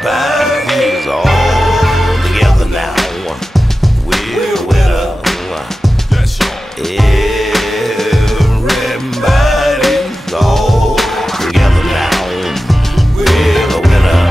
Everybody's all together now. We're a winner. Everybody's all together now. We're a winner.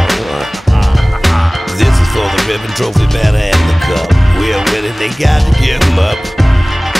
This is for the ribbon, trophy, banner, and the cup. We're winning. They got to give them up.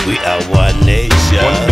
We are one nation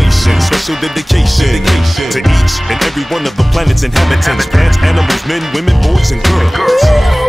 special dedication to each and every one of the planet's inhabitants plants, animals, men, women, boys, and girls.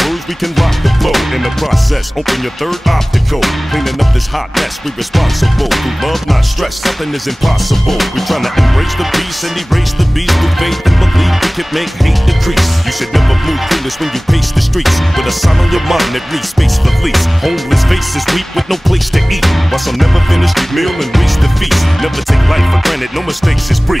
We can rock the flow. In the process, open your third optical. Cleaning up this hot mess, we responsible. Through love, not stress, nothing is impossible. We trying to embrace the peace and erase the beast through faith and belief. We can make hate decrease. You should never move clueless when you pace the streets. With a sign on your mind that reads space for fleece. Homeless faces weep with no place to eat. While some never finish the meal and reach the feast. Never take life for granted, no mistakes is free.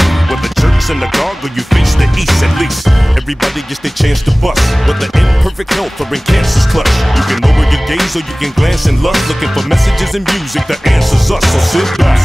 Whether church, synagogue, or you face the east at least. Everybody gets their chance to bust. Whether imperfect health or in cancer's clutch. You can lower your gaze or you can glance in lust. Looking for messages in music that answers us. So sit back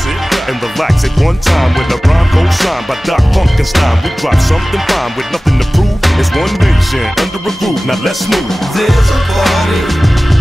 and relax at one time when the rhyme goes shine by Doc Funkenstein. We drop something fine with nothing to prove. It's one nation under a groove. Now let's move. There's a party,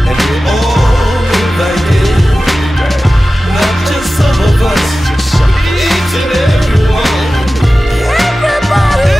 and we're all invited. Not just some of us, each and every one. Everybody,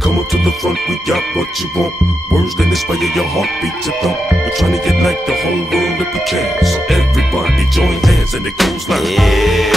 Come up to the front, we got what you want. Words that inspire your heartbeat to thump. We're trying to unite the whole world if we can. Everybody join hands and it goes like Everybody's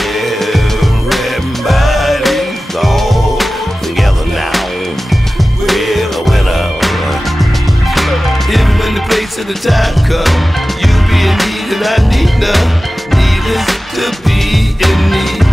when the and time come, you be in need and I need none. Needless to be in need.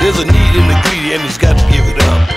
There's a need in the greedy and he's got to give it up.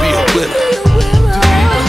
Be a winner.